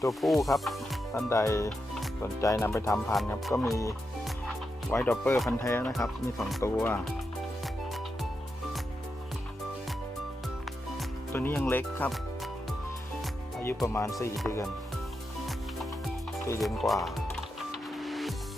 ตัวผู้ครับท่านใดสนใจนำไปทำพันธุ์ครับ ก็มีไวท์ดอปเปอร์พันธุ์แท้นะครับ มีสองตัว ตัวนี้ยังเล็กครับ อายุประมาณ 4 เดือน4เดือนกว่า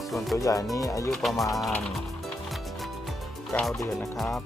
ส่วนตัวใหญ่นี่อายุประมาณ 9 เดือนนะครับ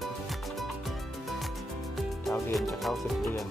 9เดือนจะเข้า 10 เดือน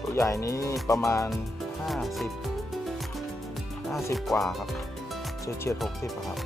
ตัวใหญ่นี้ประมาณ 50 50 กว่าครับ เฉียดเฉียด60ครับ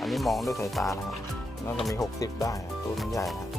อันนี้มองด้วยสายตานะครับน่าจะมี 60 ได้ตัวมันใหญ่นะครับ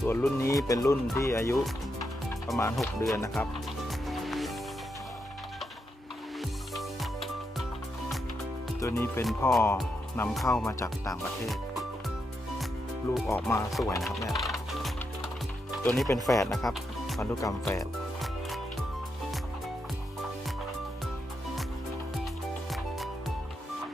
ส่วนรุ่นนี้เป็นรุ่นที่อายุประมาณ 6 เดือนนะครับตัวนี้เป็นพ่อนำเข้ามาจากต่างประเทศ ลูกออกมาสวยนะครับเนี่ย ตัวนี้เป็นแฝดนะครับพันธุกรรมแฝด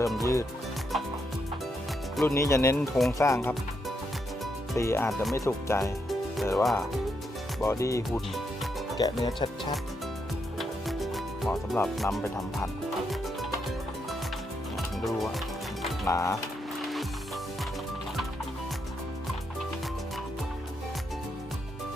เริ่มยืด รุ่นนี้จะเน้นโครงสร้างครับสีอาจจะไม่ถูกใจ แต่ว่าบอดี้หุ่นแกะเนื้อชัดๆเหมาะสำหรับนำไปทำพันธุ์ดูหนา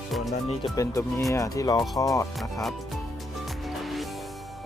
ส่วนด้านนี้จะเป็นตัวเมียที่รอคลอดนะครับ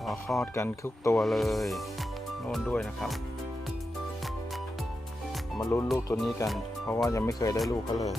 รอคลอดกันทุกตัวเลย โน่นด้วยนะครับ มาลุ้นลูกตัวนี้กัน เพราะว่ายังไม่เคยได้ลูกเขาเลย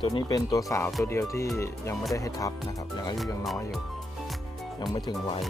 ตัวนี้เป็นตัวสาวตัวเดียวที่ยังไม่ได้ให้ทับนะครับยังอายุยังน้อยอยู่ ยังไม่ถึงวัย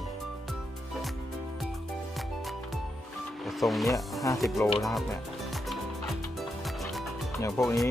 แต่ทรงเนี้ยห้าสิบโลนะครับเนี่ยอย่างพวกนี้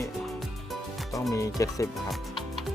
ต้องมีเจ็ดสิบครับ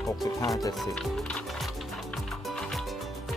หกสิบห้าเจ็ดสิบ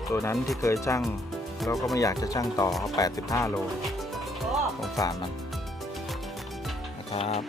ตัวนั้นที่เคยช่าง แล้วก็ไม่อยากจะช่างต่อแปดสิบห้าโลสงสารมันนะครับ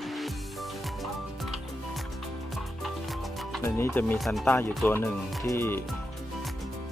ในนี้จะมีซันต้าอยู่ตัวหนึ่งที่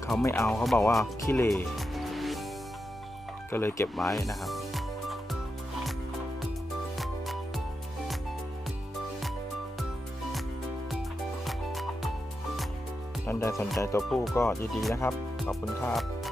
เขาไม่เอาเขาบอกว่าขี้เลก็เลยเก็บไว้นะครับท่านใดสนใจตัวผู้ก็ยินดีนะครับ ขอบคุณครับ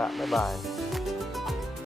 ละบ๊ายบาย